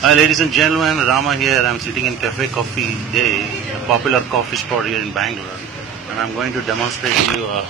Hi, ladies and gentlemen. Rama here. I'm sitting in Cafe Coffee Day, a popular coffee spot here in Bangalore, and I'm going to demonstrate to you. Uh,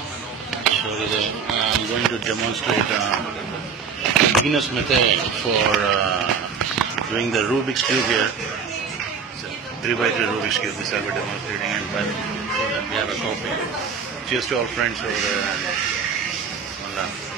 the, I'm going to demonstrate uh, beginner's method for uh, doing the Rubik's cube here. It's a three by three Rubik's cube. This I'll be demonstrating, and so that we have a coffee. Cheers to all friends over there. And,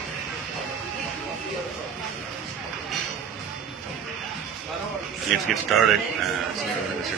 let's get started. Uh, so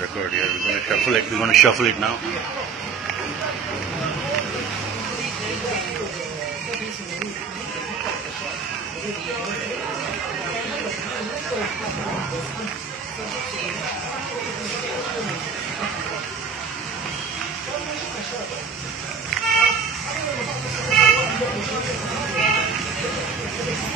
record here. We're to shuffle it. We're to shuffle it now.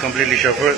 Completely shuffled.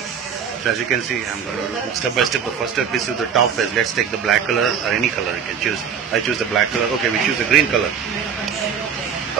So as you can see, I'm going to step by step. The first step is to the top phase. Let's take the black color or any color you can choose. I choose the black color. Okay, we choose the green color.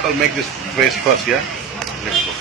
I'll make this face first, yeah? Let's go.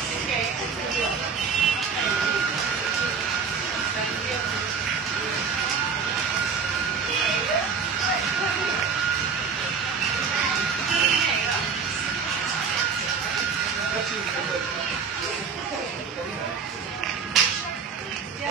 Now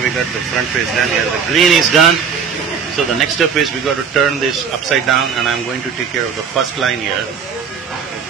we got the front face done here. The green is done. So the next step is we got to turn this upside down and I'm going to take care of the first line here.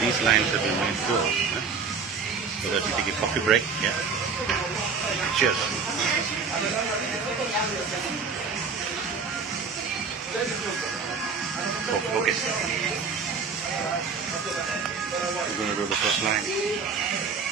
These lines have been made full. yeah. So that we take a coffee break. Yeah. Cheers. Okay. We're going to do the first line.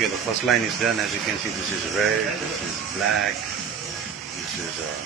Okay, the first line is done. As you can see, this is red, this is black, this is uh,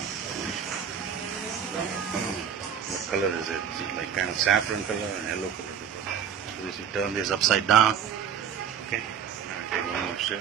what color is it? Is it like kind of saffron color and yellow color? So this you turn this upside down. Okay, take one more step.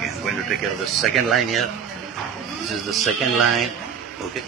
Okay, I'm going to take care of the second line here. This is the second line. Okay,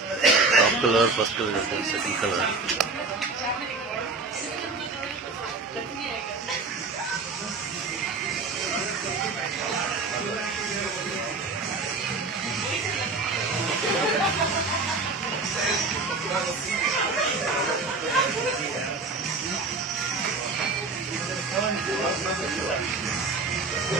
color, first color, second color.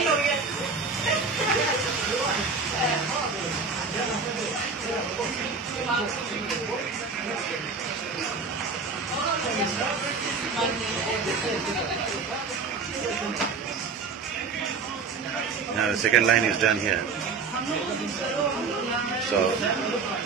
Now the second line is done here. So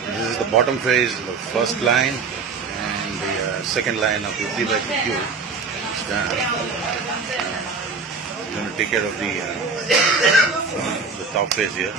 this is the bottom phase, the first line, and the uh, second line of the 3 by 2 cube is done. I'm going to take care of the uh, the top phase here.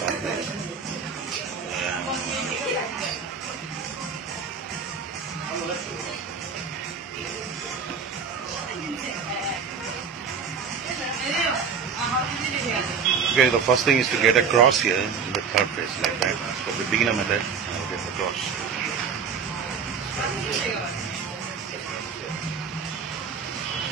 Top phase. Okay, the first thing is to get across here in the third phase, like that. For the beginner method, I'll get across.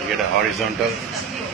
You get a horizontal.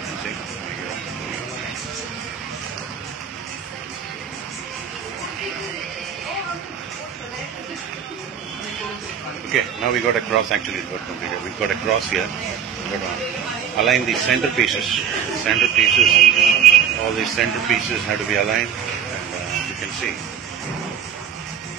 Okay, now we got a cross actually it got completed. We got a cross here. Got align the center pieces. Center pieces, all these center pieces have to be aligned and uh, you can see.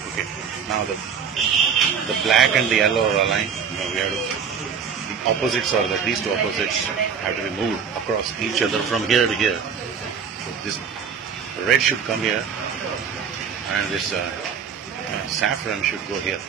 Okay, now the the black and the yellow are aligned. Now we have to, the opposites are that these two opposites have to be moved across each other from here to here. So this red should come here and this uh, uh, saffron should go here.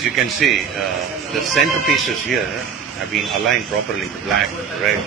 As you can see, uh, the center pieces here have been aligned properly, the black, red,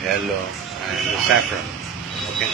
yellow, and the saffron. Okay,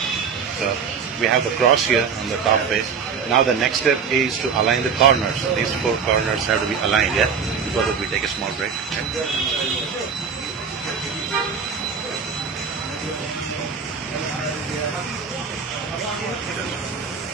so we have the cross here on the top face. Now the next step is to align the corners. These four corners have to be aligned, yeah? Before that we take a small break. okay?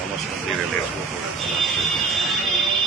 Almost. Let's go for it.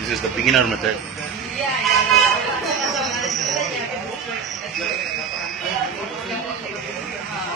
This is the beginner method.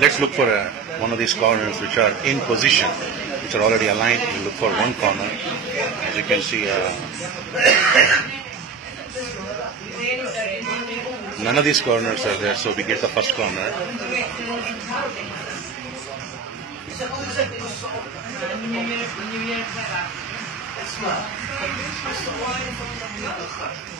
Let's look for a, one of these corners which are in position, which are already aligned. We look for one corner. As you can see, uh, none of these corners are there, so we get the first corner.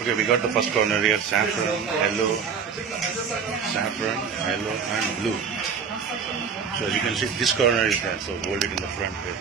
Okay, we got the first corner here. Saffron, yellow, saffron, yellow, and blue. So as you can see, this corner is there, so hold it in the front here.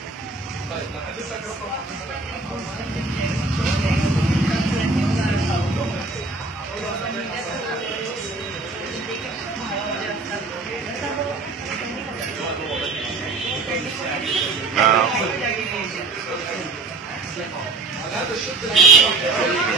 Now,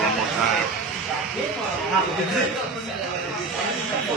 one more time. I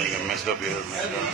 think I messed up here. Messed up.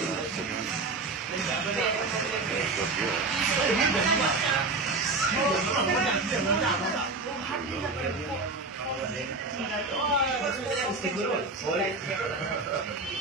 Messed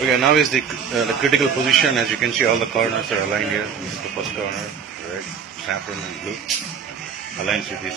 Okay, now is the, uh, the critical position. As you can see, all the corners are aligned here. This is the first corner, red, saffron, and blue. Aligns with this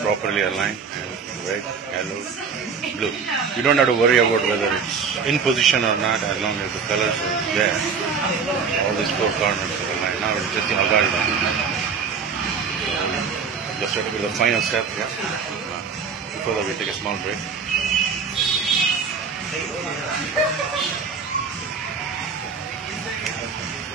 properly aligned, and red, yellow, blue. You don't have to worry about whether it's in position or not, as long as the colors are there. All these four corners are aligned. Now it's just the algorithm. Just try to be the final step, yeah. Before that, we take a small break.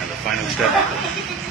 And the final step,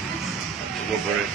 go for it.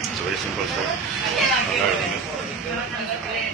It's a very simple step. Algorithm. Down,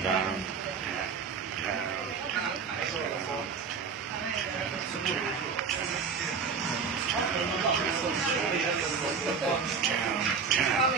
down, down,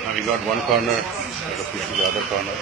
Now we got one corner, got to push to the other corner.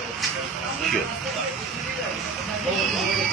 Here.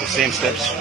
The same steps.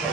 Now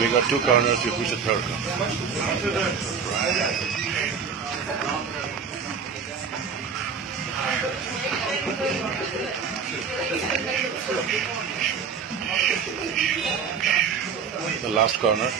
we got two corners, you push the third. The last corner.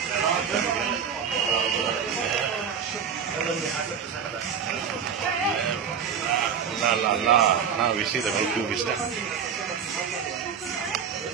La la la. Now we see the cube is done.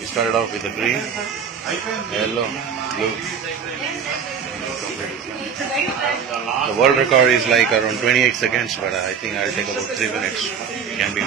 Started off with the green, yellow, blue. The world record is like around 28 seconds, but I think I'll take about 3 minutes. Can be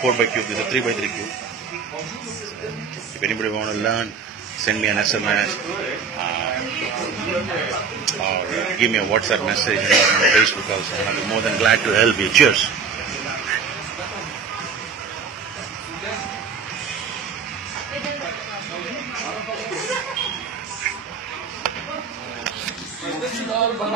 4 by cube, this is a 3 by 3 cube. If anybody want to learn, send me an SMS uh, or give me a WhatsApp message on Facebook also. I'll be more than glad to help you. Cheers.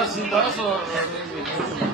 Ah, cintazo.